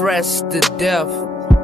fresh to death.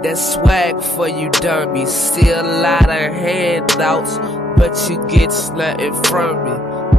That swag for you dummies. Still a lot of handouts, but you get nothing from me.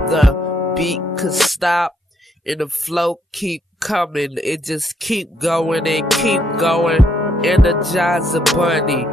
The beat could stop and the flow keep coming. It just keep going and keep going. Energizer bunny.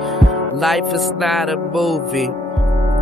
Life is not a movie.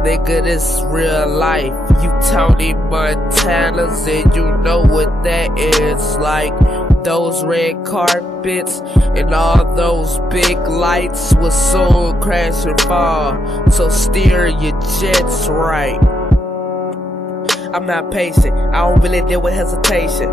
Nigga, this real life. You Tony Montana's and you know what that is like. Those red carpets and all those big lights will soon crash and fall. So steer your jets right. I'm not patient, I don't really deal with hesitation.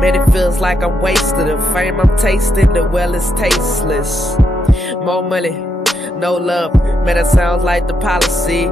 Man, it feels like I'm wasted. The fame I'm tasting, the well is tasteless. More money, no love. Man, that sounds like the policy.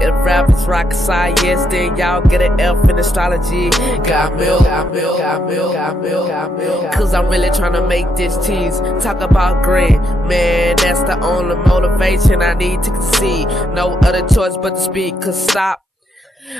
If rappers rocket science, then y'all get an F in astrology. Got milk, got milk, got milk, got milk, got milk. Cause I'm really trying to make this cheese. Talk about green. Man, that's the only motivation I need to see. No other choice but to speak. Cause stop.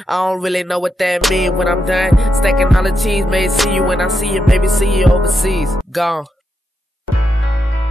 I don't really know what that mean when I'm done. Stacking all the cheese, may see you when I see you, maybe see you overseas. Gone.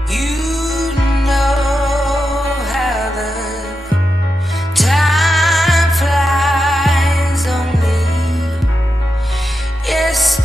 You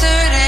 Yesterday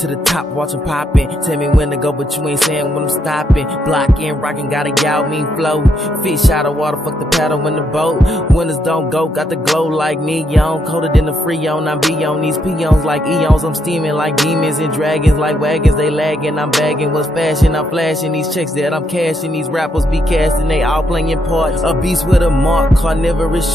to the top, watching poppin'. Tell me when to go, but you ain't saying when I'm stopping. Blocking, rocking, got a gal mean flow. Fish out of water, fuck the paddle in the boat. Winners don't go, got the glow like neon. Colder than the freon, I'm beyond these peons like eons. I'm steaming like demons and dragons, like wagons. They lagging, I'm bagging. What's fashion? I'm flashing these checks that I'm cashing. These rappers be casting, they all playing parts. A beast with a mark, carnivorous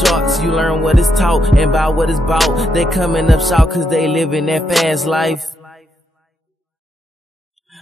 sharks. You learn what it's taught and by what it's bought. They coming up shout cause they living that fast life.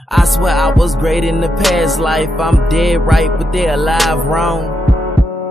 I swear I was great in the past life. I'm dead right, but they alive wrong.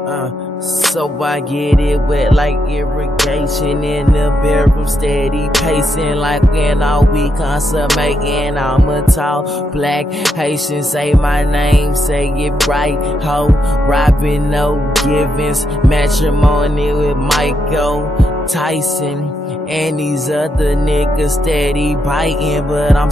Uh, so I get it wet like irrigation in the bedroom, steady pacing like when all we consummating. I'm a tall black Haitian, say my name, say it right, ho. Robin no givens, matrimony with Michael. Tyson and these other niggas steady biting, but I'm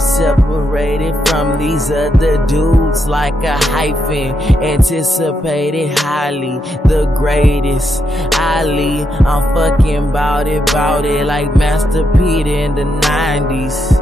separated from these other dudes like a hyphen. Anticipated highly, the greatest. Ali, I'm fucking bout it, bout it like Master P in the 90s.